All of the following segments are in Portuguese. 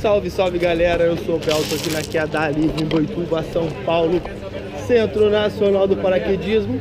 Salve, salve galera, eu sou o Belto aqui na Queda Livre em Boituva, São Paulo, Centro Nacional do Paraquedismo.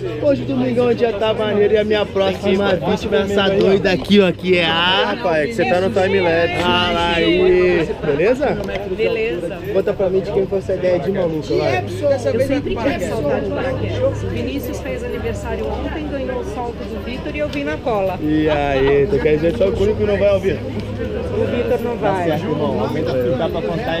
Hoje, domingão, dia tá maneiro e a minha próxima vítima é essa doida aqui, ó, que é a... Rapaz, é que você tá no time-lapse. Fala aí, beleza? Beleza. Conta pra mim de quem foi essa ideia de maluca, vai. Eu sempre quis saltar de paraquedas. O Vinícius fez aniversário ontem, ganhou o salto do Vitor e eu vim na cola. E aí, tu quer dizer só o único que não vai ouvir? O Vitor não Tá vai. certo, irmão. Aumenta a fita pra contar a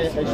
história.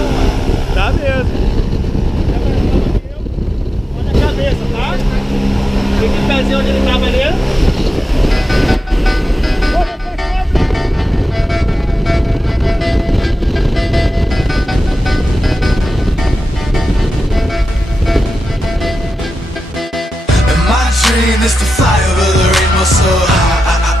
Dream is to fly over the rainbow so high.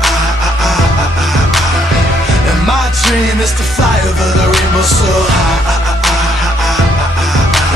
And my dream is to fly over the rainbow so high.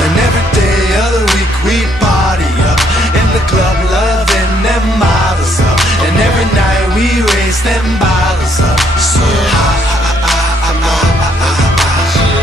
And every day of the week we party up in the club, loving them models up. And every night we raise them bottles up so high.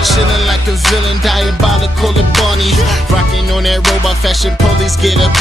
Chillin' like a villain, diabolical and bunny. Rocking on that robot fashion, police get up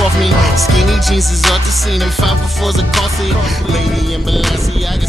jeans is off the scene, and five befores are costly. Lady in Balenciaga,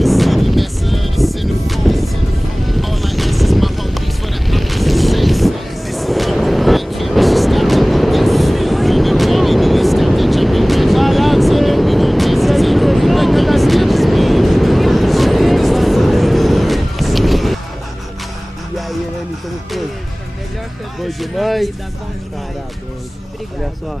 Melhor coisa demais? vida, bom demais. Parabéns. Obrigada. Olha só.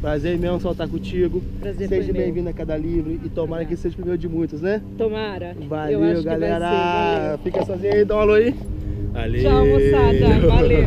Prazer imenso soltar contigo. Prazer seja bem-vindo a Cada Livre e tomara que seja o primeiro de muitos, né? Tomara. eu Valeu, acho galera. que vai ser. Valeu. Fica sozinho aí, dá um alô aí. Valeu. Tchau, moçada. Valeu.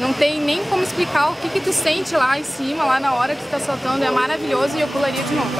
Não tem nem como explicar o que, que tu sente lá em cima, lá na hora que tu tá soltando. É maravilhoso e eu pularia de novo.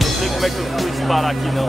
Não sei como é que eu fui disparar aqui não.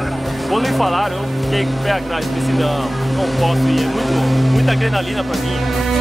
Quando me falaram, eu fiquei com o pé atrás, pensei, não, não posso ir, é muito, muita adrenalina pra mim.